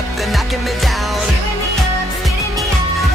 up, they're knocking me down.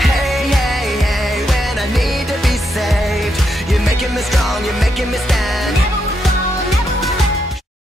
Hey, hey, hey, when I need to be saved You're making me strong, you're making